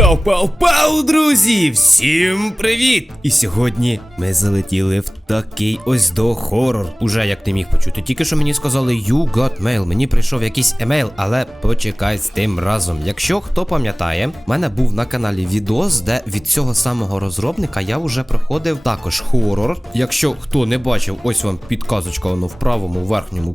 Пау-пау-пау, друзі! Всім привіт! І сьогодні ми залетіли в такий ось до хорор. Уже як ти міг почути. Тільки що мені сказали You got mail. Мені прийшов якийсь емейл, але почекай з тим разом. Якщо хто пам'ятає, в мене був на каналі відос, де від цього самого розробника я вже проходив також хорор. Якщо хто не бачив, ось вам підказочка воно в правому верхньому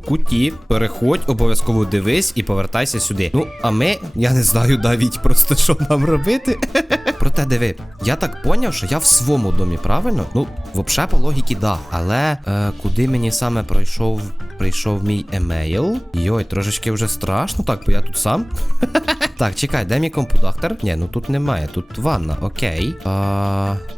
куті. Переходь, обов'язково дивись і повертайся сюди. Ну, а ми, я не знаю навіть просто що нам робити. Проте диви, я так поняв, що я в своєму домі, правильно? Ну, взагалі по логіки, да. Але е, куди мені саме пройшов прийшов мій емейл? Йой, трошечки вже страшно, так, бо я тут сам. так, чекай, де мій компудактор? Ні, ну тут немає, тут ванна, окей. А...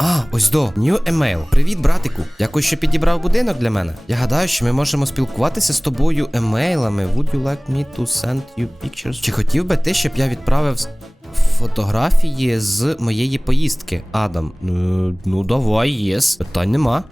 А, ось до New Email. Привіт, братику. Якось ще підібрав будинок для мене. Я гадаю, що ми можемо спілкуватися з тобою емейлами. Would you like me to send you pictures? Чи хотів би ти, щоб я відправив фотографії з моєї поїздки? Адам. Ну, ну давай, єс. Питань нема.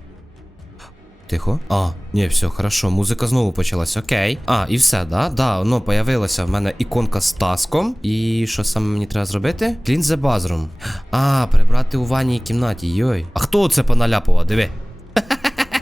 Тихо. А, ні, все, хорошо, музика знову почалась, окей. А, і все, да? Да, воно появилася в мене іконка з таском. І що саме мені треба зробити? Clean the bathroom. А, прибрати у ванній кімнаті, йой. А хто це поналяпував? Диви.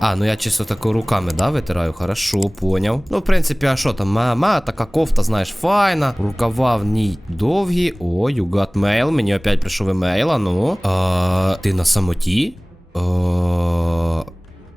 А, ну я чисто тако руками, да, витираю, хорошо, поняв. Ну, в принципі, а що там, мама, така кофта, знаєш, файна. Рукава в ній довгі. О, you got mail, мені опять прийшов емейл, а ну. А, ти на самоті? А,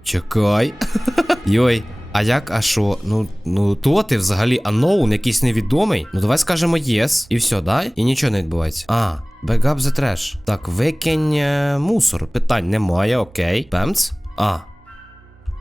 чекай. Йой. А як, а що? Ну, ну то ти взагалі unknown, якийсь невідомий. Ну давай скажемо yes. І все, да? І нічого не відбувається. А, backup the trash. Так, викинь е, мусор. Питань немає, окей. Пемц? А.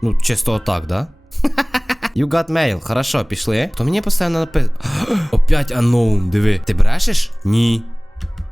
Ну, чисто отак, да? You got mail, хорошо, пішли. То мені постійно написано. Опять unknown, диви. Ти брешеш? Ні.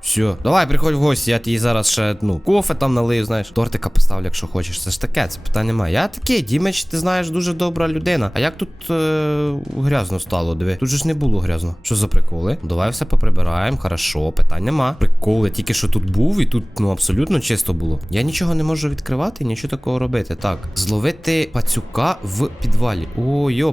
Все, давай, приходь в гості, я тобі зараз ще, ну, кофе там налию, знаєш, тортика поставлю, якщо хочеш. Це ж таке, це питань немає. Я такий, Дімич, ти знаєш, дуже добра людина. А як тут е, грязно стало, диви? Тут же ж не було грязно. Що за приколи? Давай все поприбираємо, хорошо, питань нема. Приколи, тільки що тут був, і тут, ну, абсолютно чисто було. Я нічого не можу відкривати, нічого такого робити. Так, зловити пацюка в підвалі. О, йо,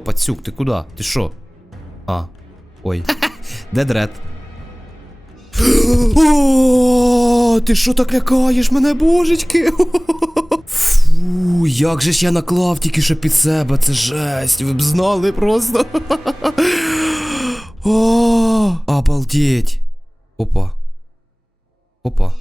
пацюк, ти куди? Ти що? А, ой. Де дред? О, ти що так лякаєш мене, божечки? Фу, як же ж я наклав тільки що під себе, це жесть, ви б знали просто. О, обалдеть. Опа. Опа.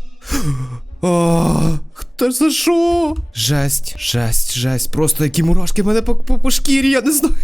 А, Хто ж за що? Жесть, жесть, жесть. Просто які мурашки в мене по, по, по шкірі, я не знаю.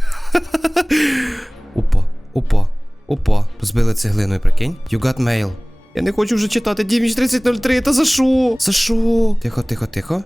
Опа, опа, опа. Розбили цеглиною, прикинь. You got mail. Я не хочу вже читати. Діміч 3003, та за що? За що? Тихо, тихо, тихо.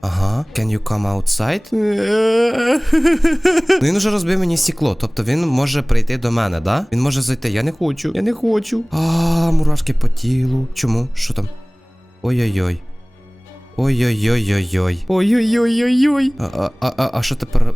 Ага. Can you come outside? ну він уже розбив мені стекло, тобто він може прийти до мене, да? Він може зайти. Я не хочу. Я не хочу. А, мурашки по тілу. Чому? Що там? Ой-ой-ой. Ой-ой-ой-ой-ой. Ой-ой-ой-ой-ой. А, а, а, а що тепер?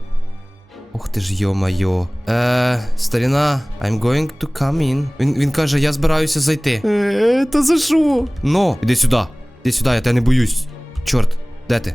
Ух ти ж йо-майо. Е, старіна, I'm going to come in. Він, він каже, я збираюся зайти. Е, та за що? Ну, іди сюди. Іди сюди, я тебе не боюсь. Чорт, де ти?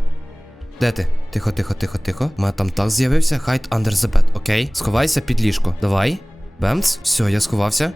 Де ти? Тихо, тихо, тихо, тихо. У мене там так з'явився. Hide under the bed. Окей. Сховайся під ліжко. Давай. Бемц. Все, я сховався.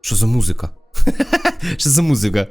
Що за музика? Що за музика?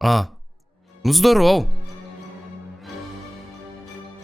А. Ну здоров.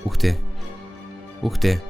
Ух ти. Ух ти.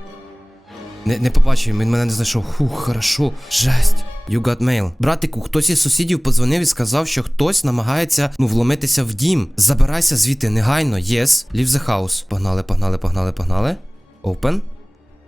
Не, не побачив, він мене не знайшов. Фух, хорошо. Жесть. You got mail. Братику, хтось із сусідів подзвонив і сказав, що хтось намагається ну вломитися в дім. Забирайся звідти негайно. Yes. Leave the house. Погнали, погнали, погнали, погнали. Open.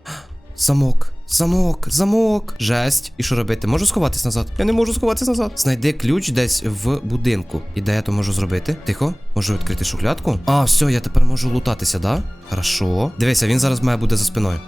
Замок. Замок, замок. Жесть. І що робити? Можу сховатись назад? Я не можу сховатись назад. Знайди ключ десь в будинку. І де я то можу зробити? Тихо. Можу відкрити шухлядку. А, все, я тепер можу лутатися, да? Хорошо. Дивися, він зараз має бути за спиною.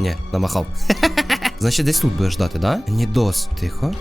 Ні, намахав. Значить, десь тут будеш ждати, да? Нідос. Тихо.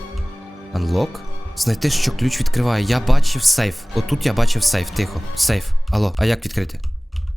Unlock. Знайти, що ключ відкриває. Я бачив сейф. Отут я бачив сейф. Тихо. Сейф. Алло, а як відкрити?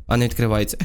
А не відкривається.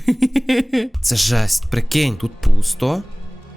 Це жесть. Прикинь, тут пусто.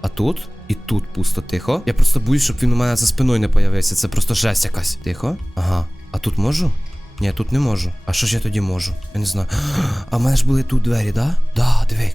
А тут? І тут пусто, тихо. Я просто боюсь, щоб він у мене за спиною не появився. Це просто жесть якась. Тихо. Ага. А тут можу? Ні, тут не можу. А що ж я тоді можу? Я не знаю. А в мене ж були тут двері, да? Да, диви.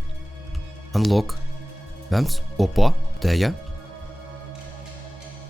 Unlock. Вемс. Опа. Де я?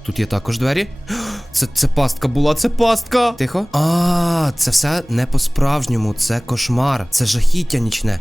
Тут є також двері. Це, це пастка була, це пастка. Тихо. А, це все не по-справжньому, це кошмар, це жахіття нічне.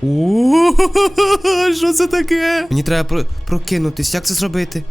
Що це таке? Мені треба про- прокинутись. Як це зробити?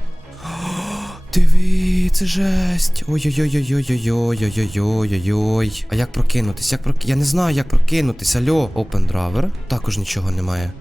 Диви, це жесть. Ой-ой-ой-ой-ой-ой-ой-ой-ой-ой. А як прокинутись? Як прок... Я не знаю, як прокинутись. Алло, Open. Також нічого немає.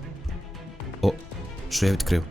О, що я відкрив?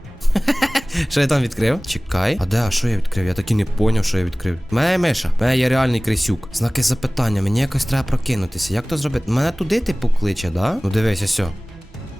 Що я там відкрив? Чекай. А де, а що я відкрив? Я так і не поняв, що я відкрив. Мене Миша, мене є реальний крисюк. Знаки запитання, мені якось треба прокинутися. Як то зробити? Мене туди типу кличе, да? Ну дивися, все.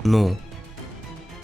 Ну.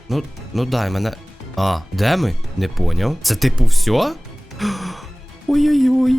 Ну, ну дай мене. А, де ми? Не поняв. Це типу все? Ой-ой-ой.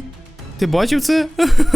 Ти бачив це?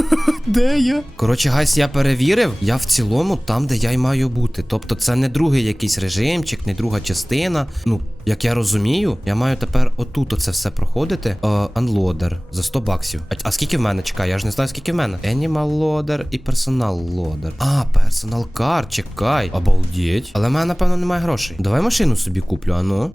де я? Коротше, гайс, я перевірив. Я в цілому там, де я й маю бути. Тобто це не другий якийсь режимчик, не друга частина. Ну, як я розумію, я маю тепер отут оце все проходити. Е, Unloader за 100 баксів. А, а скільки в мене? Чекай, я ж не знаю, скільки в мене. Animal Loader і Personal Loader. А, Personal Car, чекай. Обалдеть. Але в мене, напевно, немає грошей. Давай машину собі куплю, а ну.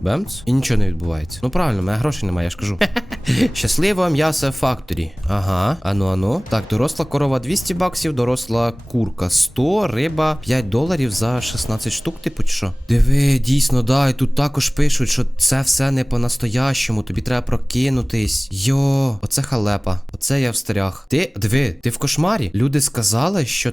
Бемц? І нічого не відбувається. Ну правильно, в мене грошей немає, я ж кажу. Щасливо м'ясо факторі. Ага, ану, ану. Так, доросла корова 200 баксів, доросла курка 100, риба 5 доларів за 16 штук, типу чи що? Диви, дійсно, да, і тут також пишуть, що це все не по-настоящому, тобі треба прокинутись. Йо, оце халепа. Оце я встряг. Ти, диви, ти в кошмарі. Люди сказали, що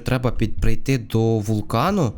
треба під, прийти до вулкану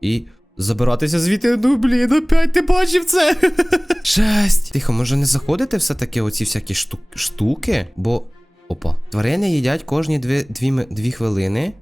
і. Забиратися звідти, ну блін, опять ти бачив це. Жесть. Тихо, може не заходити все-таки оці всякі шту... штуки? Бо. Опа. Тварини їдять кожні дві, дві, дві хвилини.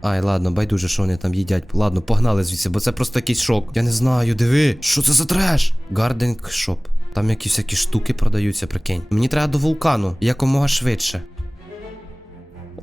Ай, ладно, байдуже, що вони там їдять. Ладно, погнали звідси, бо це просто якийсь шок. Я не знаю, диви. Що це за треш? Гардинг шоп. Там якісь всякі штуки продаються, прикинь. Мені треба до вулкану, якомога швидше.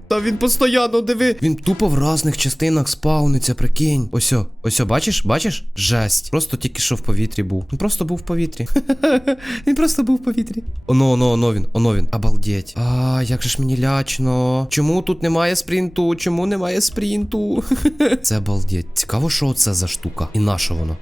Та він постійно диви. Він тупо в різних частинах спауниться, прикинь. Осьо, осьо, бачиш, бачиш? Жесть. Просто тільки що в повітрі був. Він просто був в повітрі. він просто був в повітрі. Оно, оно, оно він, оно він. Обалдеть. А, як же ж мені лячно. Чому тут немає спринту? Чому немає спринту? це обалдеть. Цікаво, що це за штука. І на що воно?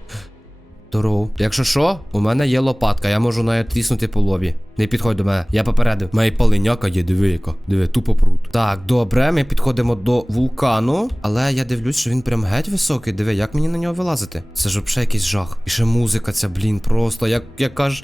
Здорово. Якщо що, у мене є лопатка, я можу навіть тріснути по лобі. Не підходь до мене, я попередив. Має полиняка є, диви яка. Диви, тупо прут. Так, добре, ми підходимо до вулкану. Але я дивлюсь, що він прям геть високий. Диви, як мені на нього вилазити? Це ж взагалі якийсь жах. І ще музика ця, блін, просто як яка ж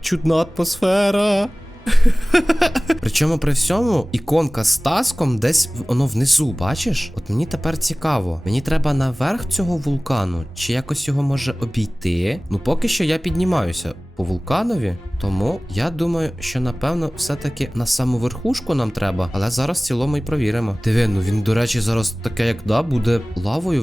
чудна атмосфера. Причому при всьому іконка з таском десь воно внизу, бачиш? От мені тепер цікаво. Мені треба наверх цього вулкану, чи якось його може обійти. Ну поки що я піднімаюся по вулканові, тому я думаю, що напевно все-таки на саму верхушку нам треба, але зараз в цілому й провіримо. Диви, ну він, до речі, зараз таке, як да, буде лавою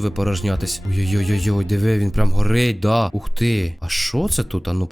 випорожнятись. Ой-ой-ой, диви, він прям горить, да. Ух ти. А що це тут? А ну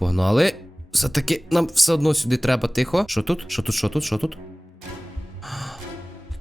погнали. Все-таки нам все одно сюди треба тихо. Що тут? Що тут? Що тут? Що тут?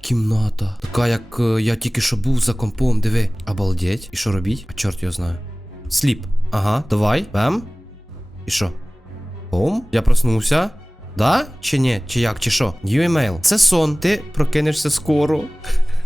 Кімната. Така, як е, я тільки що був за компом, диви. Обалдеть. І що робіть? А чорт його знає. Сліп. Ага, давай. Бем. І що? Хом? Я проснувся. Да? Чи ні? Чи як? Чи що? New email. Це сон. Ти прокинешся скоро.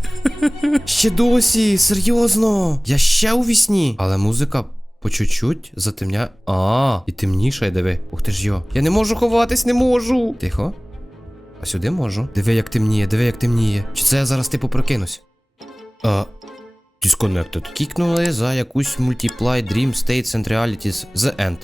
Ще досі, серйозно. Я ще у вісні. Але музика по чуть-чуть затемняє. А, і темніше, диви. Ух ти ж йо. Я не можу ховатись, не можу. Тихо. А сюди можу. Диви, як темніє, диви, як темніє. Чи це я зараз типу прокинусь? А. Disconnected. Кікнули за якусь Multiply Dream States and Realities The End.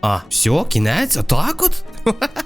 А, все, кінець? Отак от?